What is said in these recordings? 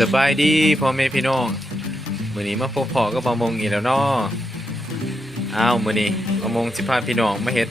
สบายดีพ่อแม่พี่น้องมื้อนี้มาพบพ่อกับประมงอีกแล้วเนาะอ้าวมื้อนี้ประมงสิพาพี่น้องมาเฮ็ด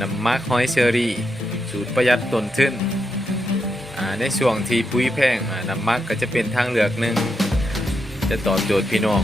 น้ำมักหอยเชอรี่ สูตรประหยัดต้นทุนอ่าในช่วงที่ปุ๋ยแพงอ่าน้ำมักก็จะเป็นทางเลือกหนึ่งจะตอบโจทย์พี่น้อง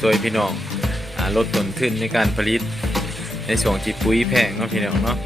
ช่วยพี่น้องอ่าลดต้นทุนในการผลิต ในช่วงที่ปุ๋ยแพงเนาะพี่น้องเนาะ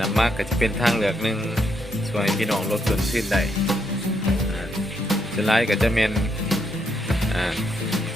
น้ำมักก็จะเป็นทางเลือกหนึ่งช่วยให้พี่น้องลดต้นทุนได้ส่วนหลายก็จะเป็น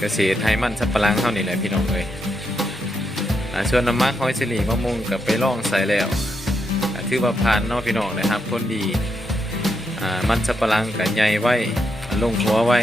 เกษตรไทยมันสับปะหลังเท่านี้แหละพี่น้องเลยส่วนน้ำมักหอยสิริมะม่วงกับไปล่องใส่แล้วถือว่าผ่านนาะพี่น้องนะครับคนดีมันสับปะหลังกับใหญ่ไว้ลงหัวไว้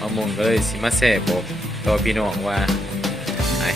มะม่วงก็เลยสิมาแซ่บอกต่อพี่น้องว่า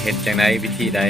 เฮ็ดจังไดวิธีใด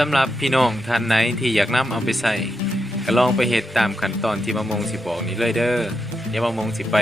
สำหรับพี่น้องท่านไหนที่อยากนำเอาไปใส่ก็ลองไปเฮ็ดตามขั้นตอนที่มะมงสิบอกนี้เลยเด้อเดี๋ยวมะมงสิไป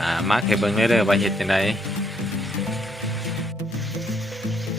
อ่ามาร์คให้เบิ่งเลยเด้อว่าเฮ็ดจังได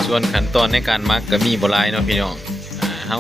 ส่วนขั้นตอนในการมักก็มีบ่หลายเนาะพี่น้องอ่าเฮา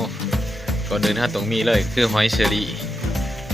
ก่อนอื่นเฮาต้องมีเลยคือหอยเชอรี่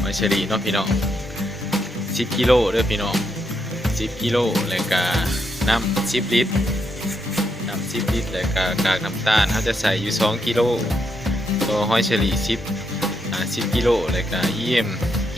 หอยเชอรี่เนาะพี่น้อง10กิโลเด้อพี่น้อง10กิโลแล้วก็น้ำ10ลิตร 10 ลิตร แล้วก็กากน้ำตาลเฮาจะใส่อยู่ 2 กิโลตัวหอยเชอรี่10อ่า10กิโลเลยก็ EM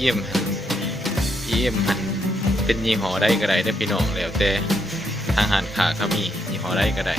EM หัน EM หันเป็นยี่ห้อใดก็ได้ได้พี่น้องแล้วแต่ทางหารขาเขามียี่ห้อใดก็ได้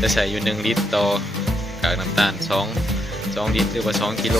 จะใส่อยู่ 1 ลิตรต่อกากน้ำตาล 2 2 ลิตรหรือว่า 2 กิโล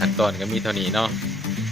ขั้นตอนก็มีเท่านี้เนาะ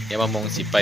เดี๋ยวมามงสิไป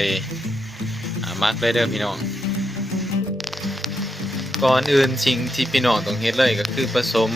มาร์กเลยเด้อพี่น้อง ก่อนอื่นสิ่งที่พี่น้องต้องเฮ็ดเลยก็คือผสม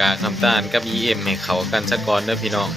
กากน้ำตาลกับ EM ให้เข้ากันซะก่อนเด้อพี่น้อง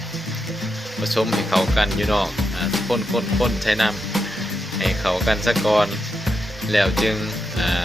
ผสมให้เข้ากันอยู่นอกอ่าคนคนคนใช้น้ำให้เข้ากันซะก่อนแล้วจึงอ่า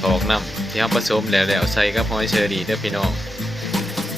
ถอกน้ำที่เราผสมแล้วแล้วใส่กับหอยเชอรี่เด้อพี่น้อง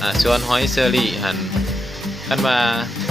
อ่าส่วนหอยเชอรี่หันคันว่า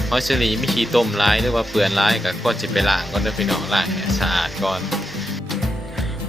หอยเชอรี่มีขี้ต้มร้ายหรือว่าเปื่อนร้ายก็ก็จะไปล้างก่อนเด้อพี่น้องล้างให้สะอาดก่อน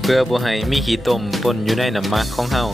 เพื่อบ่ให้มีขี้ต้มปนอยู่ในน้ำมักของเฮา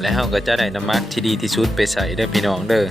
และเฮาก็จะได้น้ำมักที่ดีที่สุดไปใส่เด้อพี่น้องเด้อ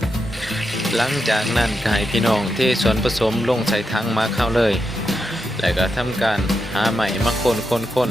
หลังจากนั้นก็ให้พี่น้องเทส่วนผสมลงใส่ถังมักเข้าเลย แล้วก็ทำการหาใหม่มาคนคนคน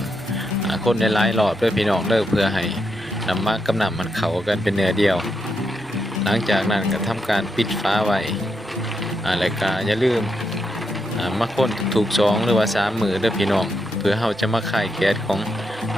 หาคนในหลายรอบเด้อพี่น้องเด้อเพื่อให้น้ำมักกับน้ำมันเข้ากันเป็นเนื้อเดียว หลังจากนั้นก็ทำการปิดฝาไว้อ่าแล้วก็อย่าลืมมาคนถูกสองหรือว่าสามมือเด้อพี่น้อง พื่อเฮาจะมาคายแก๊สของ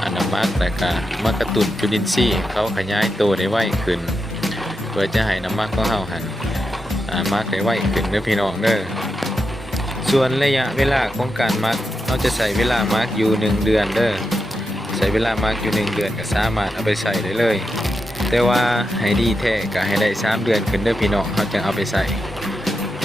อน้ำมักและก็มากระตุ้นจุลินทรีย์เขาขยายตัวได้ไวขึ้น เพื่อจะให้น้ำมักของเฮาหันอ่ามักได้ไวขึ้นเด้อพี่น้องเด้อส่วนระยะเวลาของการมักเราจะใส่เวลามักอยู่ 1 เดือนเด้อใส่เวลามักอยู่ 1 เดือนก็สามารถเอาไปใส่ได้เลย แต่ว่าให้ดีแท้ก็ให้ได้ 3 เดือนขึ้นเด้อพี่น้องเขาจึงเอาไปใส่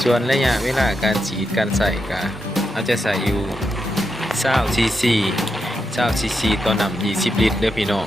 ส่วนระยะเวลาการฉีดการใส่ก็เราจะใส่อยู่ 20 cc 20 cc ต่อน้ำ20ลิตรเด้อพี่น้อง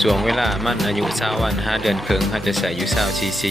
ส่วนเวลามันอายุ20วัน5เดือนครึ่งเขาจะใส่อยู่20 cc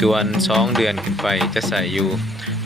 ส่วน2เดือนขึ้นไปจะใส่อยู่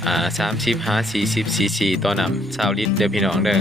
อ่า30 5 40 cc ต่อน้ำ20ลิตรเด้อพี่น้องเด้อ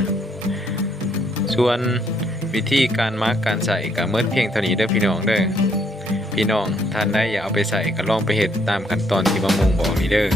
ส่วนวิธีการมาร์กการใส่ก็เมื่อเพียงเท่านี้เด้อพี่น้องเด้อพี่น้องท่านได้อย่าเอาไปใส่ก็ลองไปเฮ็ดตามขั้นตอนที่มะมงบอกนี่เด้อ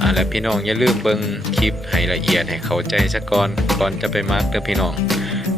อ่าและพี่น้องอย่าลืมเบิ่งคลิปให้ละเอียดให้เข้าใจซะก่อนก่อนจะไปมาร์กเด้อพี่น้อง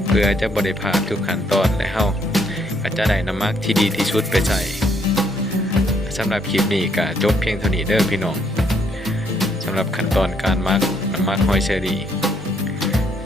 เพื่อจะบ่ได้พลาดทุกขั้นตอนและเฮาก็จะได้น้ำมักที่ดีที่สุดไปใส่สำหรับคลิปนี้ก็จบเพียงเท่านี้เด้อพี่น้องสำหรับขั้นตอนการมักน้ำมักหอยเชอรี่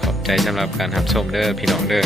ขอบใจสำหรับการรับชมเด้อพี่น้องเด้อ